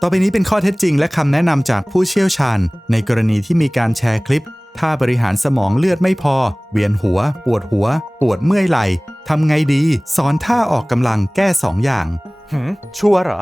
ต่อไปนี้เป็นข้อเท็จจริงและคำแนะนำจากผู้เชี่ยวชาญ ในกรณีที่มีการแชร์คลิป ถ้าบริหารสมองเลือดไม่พอ เวียนหัว ปวดหัว ปวดเมื่อยไหล่ทำไงดี สอนท่าออกกำลังแก้ 2 อย่างหืมชัวร์เหรอ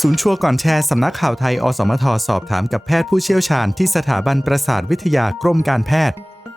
ศูนย์ชัวร์ก่อนแชร์สำนักข่าวไทยอสมทสอบถามกับแพทย์ผู้เชี่ยวชาญที่สถาบันประสาทวิทยากรมการแพทย์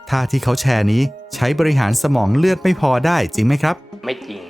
ท่าที่เขาแชร์นี้ ใช้บริหารสมองเลือดไม่พอได้จริงไหมครับ ไม่จริง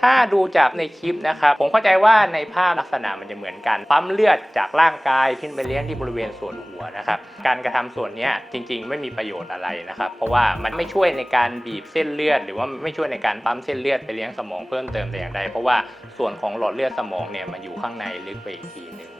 ถ้าดูจากในคลิปนะครับผมเข้าใจว่าในภาพลักษณะมันจะเหมือนกันปั๊มเลือดจากร่างกายขึ้นไปเลี้ยงที่บริเวณส่วนหัวนะครับการกระทำส่วนนี้จริง ๆ ไม่มีประโยชน์อะไรนะครับเพราะว่ามันไม่ช่วยในการบีบเส้นเลือด หรือว่าไม่ช่วยในการปั๊มเส้นเลือดไปเลี้ยงสมองเพิ่มเติมแต่อย่างใดเพราะว่าส่วนของหลอดเลือดสมองเนี่ยมันอยู่ข้างในลึกไปอีกทีหนึ่ง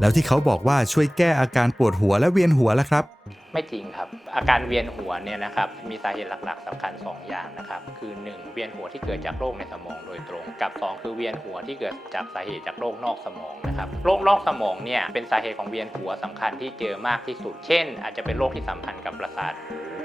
แล้วที่เขาบอกว่าช่วยแก้อาการปวดหัวและเวียนหัวแล้วครับ ไม่จริงครับ อาการเวียนหัวเนี่ยนะครับมีสาเหตุหลักๆสำคัญ 2 อย่างนะครับคือ 1 เวียนหัวที่เกิดจากโรคในสมองโดยตรง กับ 2 คือเวียนหัวที่เกิดจากสาเหตุจากโรคนอกสมองนะครับโรคนอกสมองเนี่ยเป็นสาเหตุของเวียนหัวสำคัญที่เจอมากที่สุด เช่น อาจจะเป็นโรคที่สัมพันธ์กับประสาท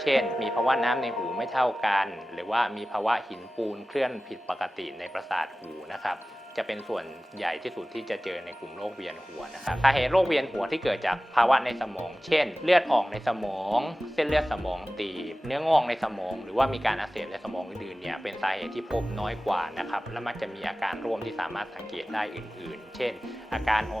เช่น มีภาวะน้ำในหูไม่เท่ากัน หรือว่ามีภาวะหินปูนเคลื่อนผิดปกติในประสาทหูนะครับ จะเป็นส่วนใหญ่ที่สุดที่จะเจอในกลุ่มโรคเวียนหัวนะครับสาเหตุโรคเวียนหัวที่เกิดจากภาวะในสมอง เช่น เลือดออกในสมอง เส้นเลือดสมองตีบ เนื้องอกในสมอง หรือว่ามีการอักเสบในสมองอื่นๆเนี่ยเป็นสาเหตุที่พบน้อยกว่านะครับและมักจะมีอาการร่วมที่สามารถสังเกตได้อื่น ๆ เช่น อาการอ่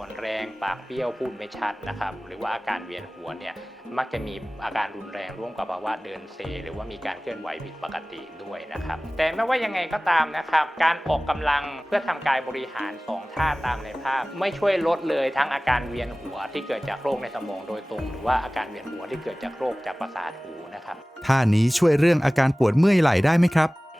อนแรงปากเปรี้ยวพูดไม่ชัดนะครับหรือว่าอาการเวียนหัวเนี่ยมักจะมีอาการรุนแรงร่วมกับภาวะเดินเซ หรือว่ามีการเคลื่อนไหวผิดปกติด้วยนะครับแต่ไม่ว่ายังไงก็ตามนะครับการออกกำลังเพื่อทำกายบริหารสองท่าตามในภาพ ไม่ช่วยลดเลยทั้งอาการเวียนหัวที่เกิดจากโรคในสมองโดยตรง หรือว่าอาการเวียนหัวที่เกิดจากโรคจากประสาทหูนะครับท่านี้ช่วยเรื่องอาการปวดเมื่อยไหล่ได้ไหมครับ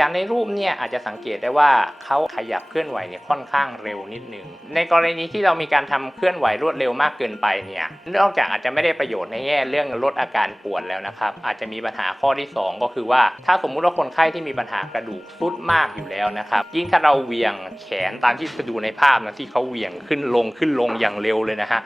จากในรูปเนี่ยอาจจะสังเกตได้ว่าเขาขยับเคลื่อนไหวเนี่ยค่อนข้างเร็วนิดนึง ในกรณีที่เรามีการทำเคลื่อนไหวรวดเร็วมากเกินไปเนี่ยนอกจากอาจจะไม่ได้ประโยชน์ในแง่เรื่องลดอาการปวดแล้วนะครับอาจจะมีปัญหาข้อที่ 2 ก็คือว่า ถ้าสมมุติว่าคนไข้ที่มีปัญหากระดูกทรุดมากอยู่แล้วนะครับยิ่งถ้าเราเวียงแขนตามที่ไปดูในภาพนะที่เขาเวียงขึ้นลงขึ้นลงอย่างเร็วเลยนะฮะ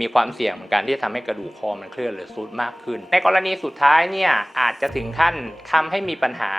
มีความเสี่ยงเหมือนกันที่จะทำให้กระดูกคอมันเคลื่อนหรือซุดมากขึ้น ในกรณีสุดท้ายเนี่ยอาจจะถึงขั้นทำให้มีปัญหา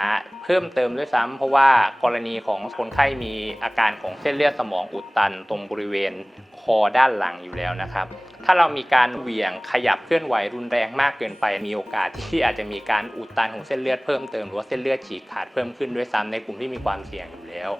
เพิ่มเติมด้วยซ้ำเพราะว่ากรณีของคนไข้มีอาการของเส้นเลือดสมองอุดตันตรงบริเวณคอด้านหลังอยู่แล้วนะครับถ้าเรามีการเหวี่ยงขยับเคลื่อนไหวรุนแรงมากเกินไป มีโอกาสที่อาจจะมีการอุดตันของเส้นเลือดเพิ่มเติมหรือว่าเส้นเลือดฉีกขาดเพิ่มขึ้นด้วยซ้ำในกลุ่มที่มีความเสี่ยงอยู่แล้ว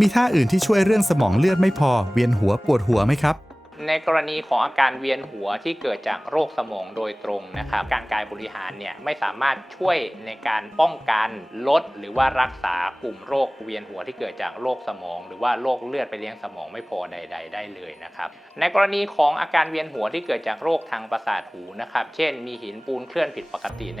มีท่าอื่นที่ช่วยเรื่องสมองเลือดไม่พอ เวียนหัวปวดหัวไหมครับ ในกรณีของอาการเวียนหัวที่เกิดจากโรคสมองโดยตรงนะครับการกายบริหารเนี่ยไม่สามารถช่วยในการป้องกันลด หรือว่ารักษากลุ่มโรคเวียนหัวที่เกิดจากโรคสมอง หรือว่าโรคเลือดไปเลี้ยงสมองไม่พอใด ๆ ได้เลยนะครับในกรณีของอาการเวียนหัวที่เกิดจากโรคทางประสาทหูนะครับเช่น มีหินปูนเคลื่อนผิดปกติใ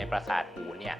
นประสาทหูเนี่ย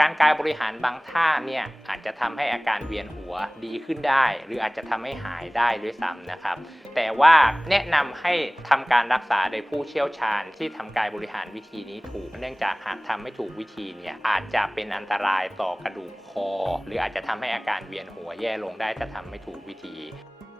การกายบริหารบางท่าเนี่ยอาจจะทำให้อาการเวียนหัวดีขึ้นได้ หรืออาจจะทำให้หายได้ด้วยซ้ำนะครับ แต่ว่าแนะนำให้ทำการรักษาโดยผู้เชี่ยวชาญที่ทำกายบริหารวิธีนี้ถูก เนื่องจากหากทำไม่ถูกวิธีเนี่ยอาจจะเป็นอันตรายต่อกระดูกคอ หรืออาจจะทำให้อาการเวียนหัวแย่ลงได้ถ้าทำไม่ถูกวิธี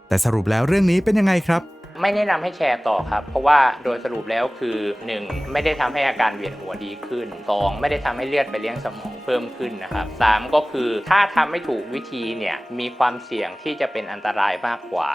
แต่สรุปแล้วเรื่องนี้เป็นยังไงครับ ไม่แนะนำให้แชร์ต่อครับ เพราะว่าโดยสรุปแล้วคือ 1. ไม่ได้ทำให้อาการเวียนหัวดีขึ้น 2. ไม่ได้ทำให้เลือดไปเลี้ยงสมองเพิ่มขึ้นนะครับ 3. ก็คือถ้าทำไม่ถูกวิธีเนี่ยมีความเสี่ยงที่จะเป็นอันตรายมากกว่า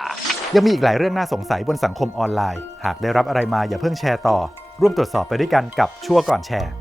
ยังมีอีกหลายเรื่องน่าสงสัยบนสังคมออนไลน์ หากได้รับอะไรมาอย่าเพิ่งแชร์ต่อ ร่วมตรวจสอบไปด้วยกันกับชั่วก่อนแชร์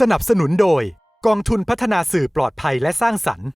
สนับสนุนโดย กองทุนพัฒนาสื่อปลอดภัยและสร้างสรรค์